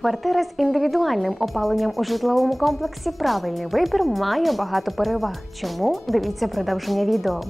Квартира з індивідуальним опаленням у житловому комплексі Правильний вибір має багато переваг. Чому? Дивіться продовження відео.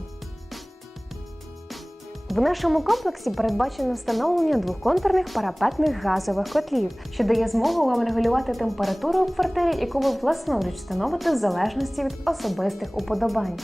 В нашому комплексі передбачено встановлення двохконтурних парапетних газових котлів, що дає змогу вам регулювати температуру у квартирі, яку ви власноруч встановите в залежності від особистих уподобань.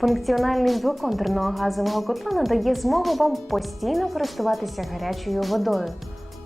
Функціональність двоконтурного газового котла надає змогу вам постійно користуватися гарячою водою.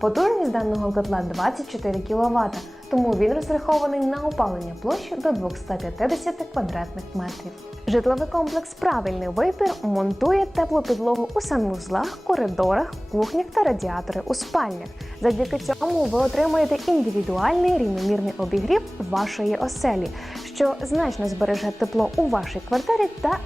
Потужність даного котла 24 кВт, тому він розрахований на опалення площі до 250 квадратних метрів. Житловий комплекс Правильний вибір монтує теплу підлогу у санвузлах, коридорах, кухнях та радіатори у спальнях. Завдяки цьому ви отримаєте індивідуальний рівномірний обігрів вашої оселі, що значно збереже тепло у вашій квартирі та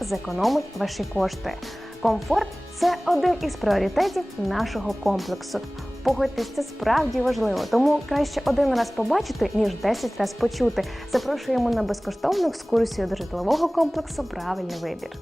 зекономить ваші кошти. Комфорт це один із пріоритетів нашого комплексу. Погодьтесь, це справді важливо, тому краще один раз побачити, ніж 10 раз почути. Запрошуємо на безкоштовну екскурсію до житлового комплексу Правильний вибір.